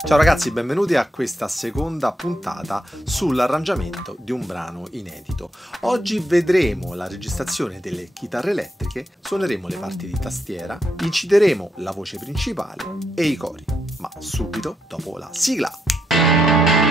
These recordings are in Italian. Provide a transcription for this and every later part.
Ciao ragazzi, benvenuti a questa seconda puntata sull'arrangiamento di un brano inedito. Oggi vedremo la registrazione delle chitarre elettriche, suoneremo le parti di tastiera, incideremo la voce principale e i cori, ma subito dopo la sigla.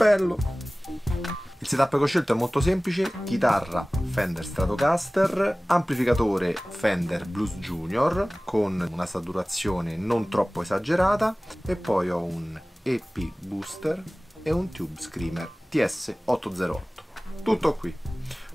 Cappello. Il setup che ho scelto è molto semplice, chitarra Fender Stratocaster, amplificatore Fender Blues Junior con una saturazione non troppo esagerata e poi ho un EP Booster e un Tube Screamer TS808. Tutto qui.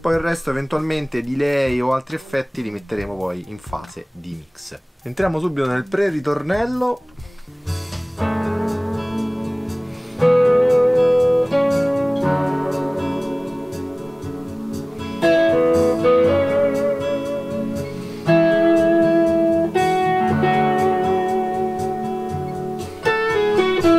Poi il resto eventualmente delay o altri effetti li metteremo poi in fase di mix. Entriamo subito nel pre-ritornello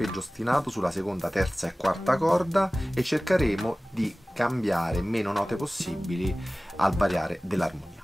arpeggio ostinato sulla seconda, terza e quarta corda e cercheremo di cambiare meno note possibili al variare dell'armonia.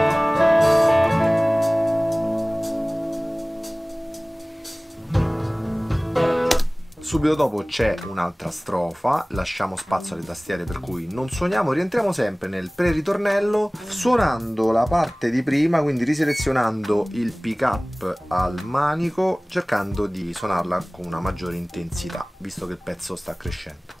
Subito dopo c'è un'altra strofa, lasciamo spazio alle tastiere per cui non suoniamo, rientriamo sempre nel pre-ritornello suonando la parte di prima, quindi riselezionando il pick up al manico, cercando di suonarla con una maggiore intensità, visto che il pezzo sta crescendo.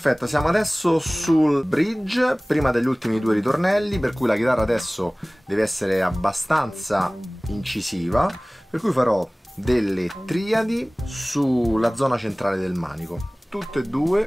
Perfetto, siamo adesso sul bridge, prima degli ultimi due ritornelli, per cui la chitarra adesso deve essere abbastanza incisiva, per cui farò delle triadi sulla zona centrale del manico, tutte e due,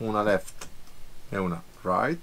una left e una right.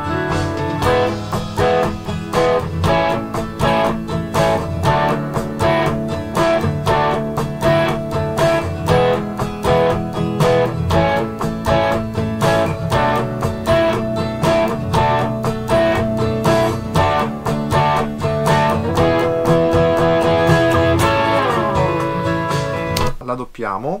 Doppiamo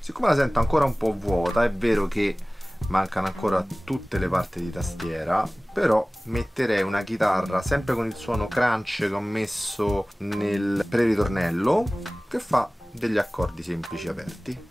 siccome la sento ancora un po' vuota è vero che mancano ancora tutte le parti di tastiera però metterei una chitarra sempre con il suono crunch che ho messo nel pre-ritornello che fa degli accordi semplici aperti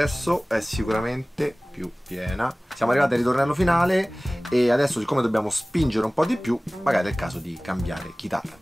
adesso è sicuramente più piena. Siamo arrivati al ritornello finale e adesso siccome dobbiamo spingere un po' di più magari è il caso di cambiare chitarra.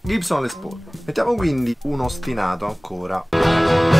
Gibson Les Paul. Mettiamo quindi un ostinato ancora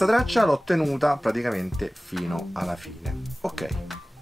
questa traccia l'ho tenuta praticamente fino alla fine. Ok,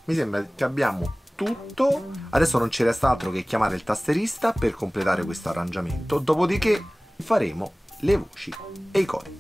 mi sembra che abbiamo tutto. Adesso non ci resta altro che chiamare il tasterista per completare questo arrangiamento, dopodiché faremo le voci e i cori.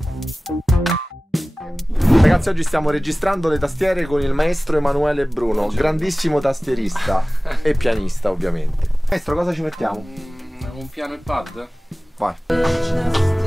Ragazzi, oggi stiamo registrando le tastiere con il maestro Emanuele Bruno, grandissimo tastierista e pianista, ovviamente. Maestro, cosa ci mettiamo? Un, un piano e pad? Vai.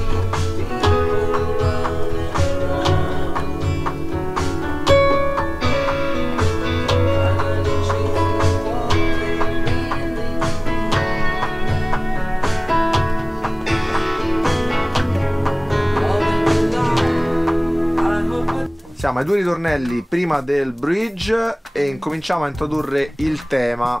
Siamo ai due ritornelli prima del bridge e incominciamo a introdurre il tema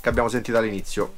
che abbiamo sentito all'inizio.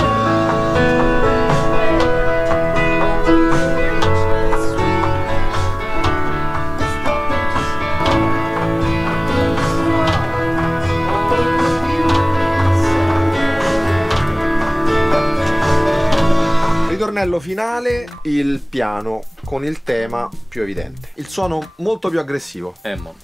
Ritornello finale, il piano con il tema più evidente. Il suono molto più aggressivo. Hammond.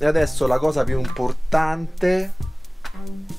E adesso la cosa più importante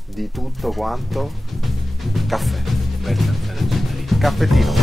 di tutto quanto caffè. Bel caffè da Gennarino. Caffettino.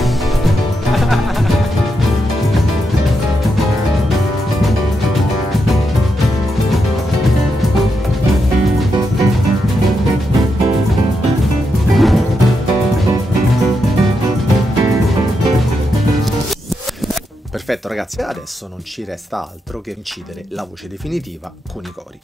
Perfetto ragazzi, adesso non ci resta altro che incidere la voce definitiva con i cori.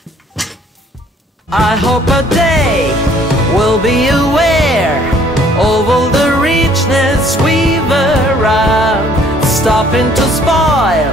I hope a day we'll be aware of all the richness we've around, stopping to spoil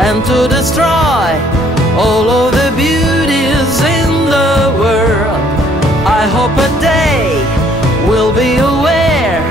and to destroy all of the beauties in the world. I hope a day we'll be aware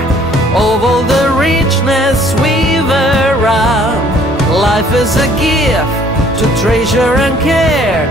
of all the richness we've around. Life is a gift to treasure and care.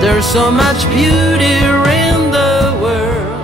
There's so much beauty in the world.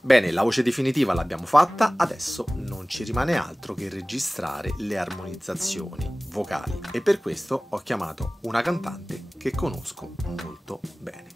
Bene, la voce definitiva l'abbiamo fatta, adesso non ci rimane altro che registrare le armonizzazioni vocali e per questo ho chiamato una cantante che conosco molto bene.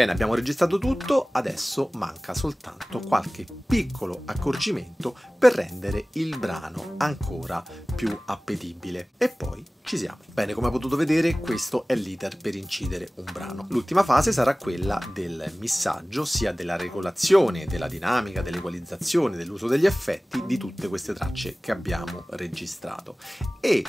Bene, abbiamo registrato tutto, adesso manca soltanto qualche piccolo accorgimento per rendere il brano ancora più appetibile. E poi ci siamo. Bene, come potete vedere, questo è l'iter per incidere un brano. L'ultima fase sarà quella del missaggio, sia della regolazione, della dinamica, dell'equalizzazione, dell'uso degli effetti di tutte queste tracce che abbiamo registrato. E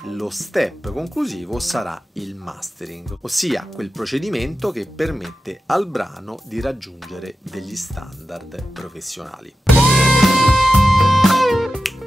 lo step conclusivo sarà il mastering, ossia quel procedimento che permette al brano di raggiungere degli standard professionali.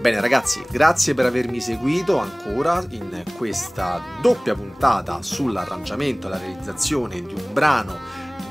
Bene ragazzi, grazie per avermi seguito ancora in questa doppia puntata sull'arrangiamento e la realizzazione di un brano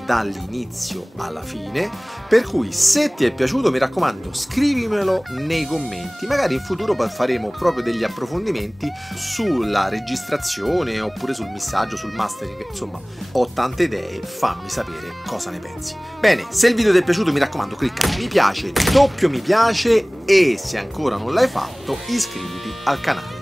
dall'inizio alla fine. Per cui se ti è piaciuto mi raccomando scrivimelo nei commenti. Magari in futuro faremo proprio degli approfondimenti sulla registrazione oppure sul missaggio, sul mastering. Insomma, ho tante idee, fammi sapere cosa ne pensi. Bene, se il video ti è piaciuto mi raccomando clicca mi piace, doppio mi piace e se ancora non l'hai fatto iscriviti al canale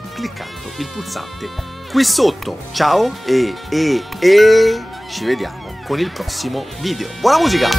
cliccando il pulsante qui sotto. Ciao e e e ci vediamo con il prossimo video. Buona musica!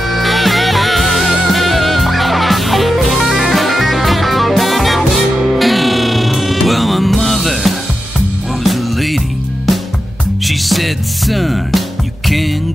son, you can